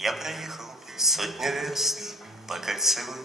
Я проехал сотню верст по кольцевой,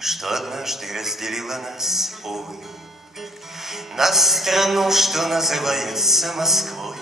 Что однажды разделила нас, увы, На страну, что называется Москвой,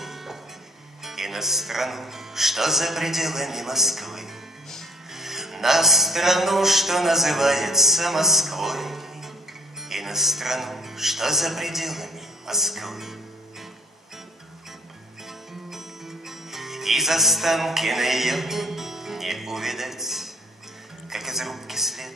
И на страну, что за пределами Москвы, На страну, что называется Москвой, И на страну, что за пределами Москвы. Из Останкина ее не увидать, Как из рубки след,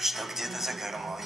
что где-то за кормой.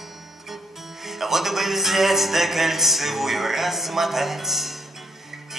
Вот бы взять да кольцевую размотать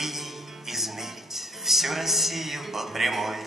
И измерить всю Россию по прямой.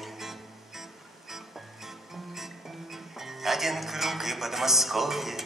Один круг и Подмосковье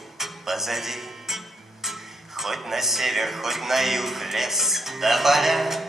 позади, Хоть на север, хоть на юг лес да поля, и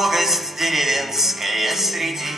убогость деревенская среди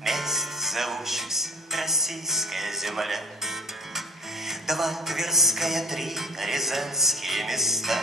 Мест, зовущихся Российская земля. Два Тверская, три Рязанские места,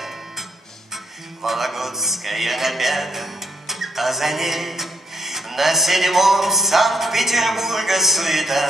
Вологодская на пятом, а за ней На седьмом Санкт-Петербурга суета,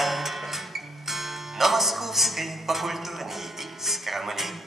Но московской покультурней и скромней.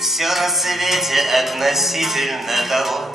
Все на свете относительно того,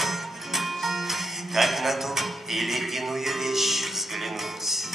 как на ту или иную вещь взглянуть.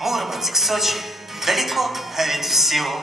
Мурманск, Сочи, далеко, а ведь всего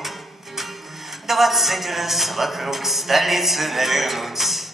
Двадцать раз вокруг столицы навернуть.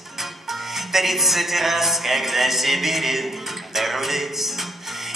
Тридцать раз, когда Сибири дорулить,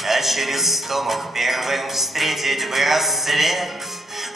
А через сто мог первым встретить бы рассвет,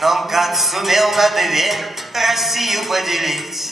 Но как сумел на две Россию поделить.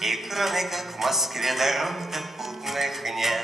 И кроме как в Москве дорог-то путных нет,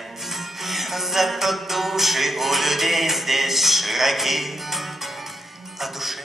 душе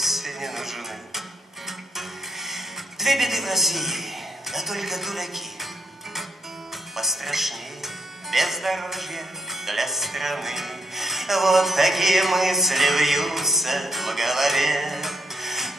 вовсе не нужны. Две беды в России, да только дураки. Пострашнее бездорожье для страны. Вот такие мысли вьются в голове,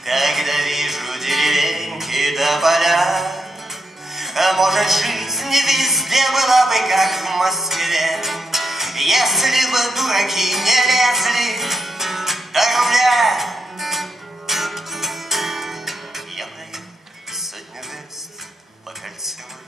Когда вижу деревеньки до поля, а может, жизнь везде была бы, как в Москве, Если бы дураки не лезли по кольцевой,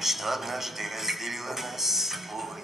Что однажды разделила нас, увы,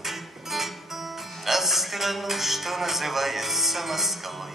На страну, что называется Москвой,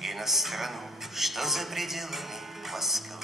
И на страну, что за пределами Москвы.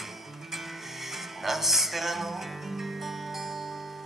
На страну,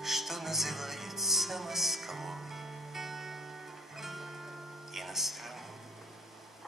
что называется Москвой, и на страну,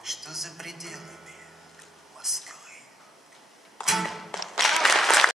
что за пределами